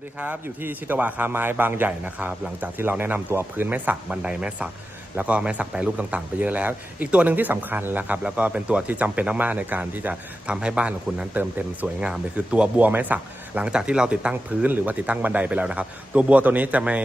วัสดีครับ อยู่ที่ชิตวาคาไม้บางใหญ่นะครับ หลังจากที่เราแนะนำตัวพื้นไม้สักบันไดไม้สัก แล้วก็ไม้สักแปรรูปต่างๆ ไปเยอะแล้ว อีกตัวหนึ่งที่สำคัญนะครับแล้วก็เป็นตัวที่จำเป็นมากๆในการที่จะทำให้บ้านของคุณนั้นเติมเต็มสวยงามเลยคือตัวบัวไม้สัก หลังจากที่เราติดตั้งพื้นหรือว่าติดตั้งบันไดไปแล้วนะครับ ตัวบัวตัวนี้จะมา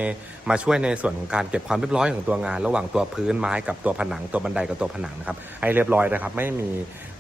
มาช่วยในส่วนของการเก็บความเรียบร้อยของตัวงาน ระหว่างตัวพื้นไม้กับตัวผนังตัวบันไดกับตัวผนังนะครับให้เรียบร้อยนะครับ ไม่มี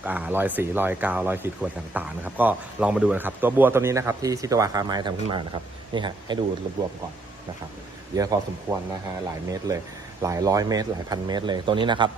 อรอยสีรอยกาวรอยขีดข่วนต่างๆนะครับก็ลองมาดูนะครับตัวบัวตัวนี้นะครับที่ชิตวาคาไม้ทำขึ้นมานะครับนี่ฮะให้ดูรวมๆก่อนนะครับเยอะพอสมควรนะฮะหลายเมตรเลย หลายร้อยเมตร หลายพันเมตรเลยตัวนี้นะครับ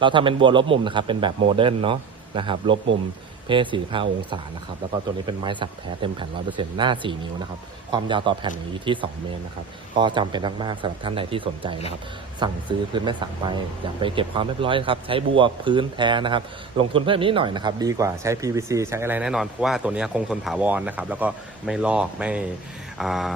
เราทำเป็นบัวลบมุมนะครับ เป็นแบบโมเดิร์นเนาะนะครับ ลบมุม เพศสี่ห้าองศานะครับ แล้วก็ตัวนี้เป็นไม้สักแท้เต็มแผ่นร้อยเปอร์เซ็นต์หน้าสี่นิ้วนะครับ ความยาวต่อแผ่นอยู่ที่ 2 เมตรนะครับ ก็จำเป็นมากๆสำหรับท่านใดที่สนใจนะครับ สั่งซื้อพื้นแม่สักไปอยากไปเก็บความเรียบร้อยครับ ใช้บัวพื้นแท้นะครับ ลงทุนเพิ่มนิดหน่อยนะครับ ดีกว่าใช้ PVC ใช้อะไรแน่นอน เพราะว่าตัวนี้คงทนถาวรนะครับ แล้วก็ไม่ลอก ไม่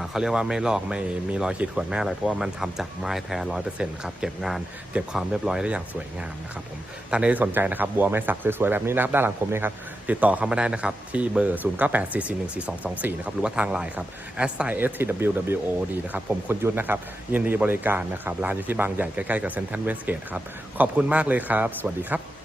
เขาเรียกว่าไม่ลอกไม่มีรอยขีดข่วนแม่อะไร เพราะว่ามันทำจากไม้แท้ร้อยเปอร์เซ็นต์ครับ เก็บงาน เก็บความเรียบร้อยได้อย่างสวยงามนะครับผม ท่านใดที่สนใจนะครับ บัวไม้สักสวยๆแบบนี้นะครับ ด้านหลังผมนี่ครับ ติดต่อเข้ามาได้นะครับ ที่เบอร์ 0 9 8 4 4 1 4 2 2 4 นะครับ หรือว่าทางไลน์ครับ s i s t w w o d นะครับ ผมคุณยุทธนะครับ ยินดีบริการนะครับ ร้านอยู่ที่บางใหญ่ใกล้ๆกับเซ็นทรัลเวสเกตครับ ขอบคุณมากเลยครับ สวัสดีครับ